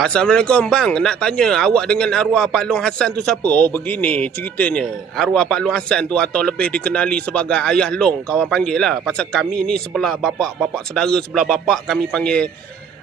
Assalamualaikum bang, nak tanya awak dengan arwah Pak Long Hassan tu siapa? Oh begini ceritanya. Arwah Pak Long Hassan tu atau lebih dikenali sebagai Ayah Long, kawan panggil lah. Pasal kami ni sebelah bapak, bapak saudara sebelah bapak kami panggil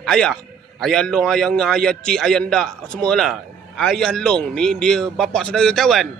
Ayah. Ayah Long, Ayah Ngah, Ayah Cik, Ayah Ndak, semualah. Ayah Long ni dia bapak saudara kawan.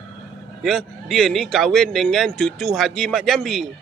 Ya, dia ni kahwin dengan cucu Haji Mat Jambi.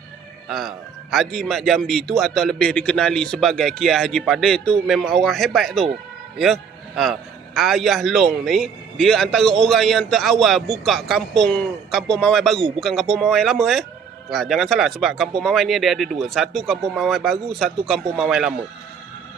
Ha, Haji Mat Jambi tu atau lebih dikenali sebagai Kiai Haji Pade tu memang orang hebat tu. Ya. Ha, Ayah Long ni dia antara orang yang terawal buka kampung kampung Mawai baru, bukan kampung Mawai lama eh. Ha, jangan salah sebab kampung Mawai ni dia ada dua. Satu kampung Mawai baru, satu kampung Mawai lama.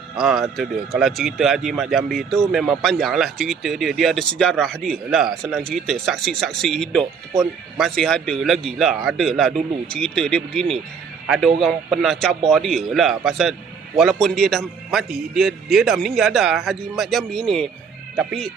Ha, tu dia. Kalau cerita Haji Mat Jambi tu memang panjang lah cerita dia. Dia ada sejarah dia lah. Senang cerita. Saksi-saksi hidup tu pun masih ada lagi lah. Ada lah dulu cerita dia begini. Ada orang pernah cabar dia lah. Pasal walaupun dia dah mati, dia dia dah meninggal dah Haji Mat Jambi ni. Tapi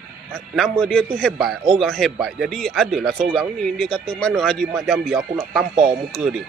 nama dia tu hebat, orang hebat. Jadi adalah seorang ni dia kata mana Haji Mat Jambi aku nak tampar muka dia.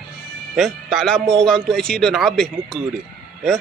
Eh, tak lama orang tu accident habis muka dia. Eh?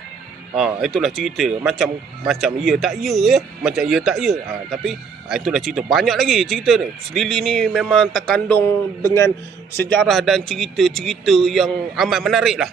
Ha, itulah cerita. Macam macam ya tak ya ya. Macam ya tak ya. Ha, tapi ha, itulah cerita. Banyak lagi cerita ni. Selili ni memang terkandung dengan sejarah dan cerita-cerita yang amat menarik lah.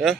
Ya.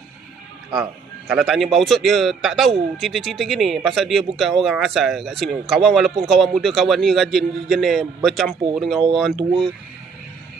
Ha, kalau tanya Bausut dia tak tahu cerita-cerita gini pasal dia bukan orang asal kat sini. Kawan walaupun kawan muda kawan ni rajin jenis bercampur dengan orang tua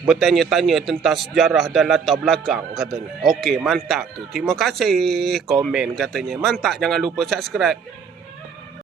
bertanya-tanya tentang sejarah dan latar belakang katanya. Okey, mantap tu. Terima kasih komen katanya. Mantap jangan lupa subscribe.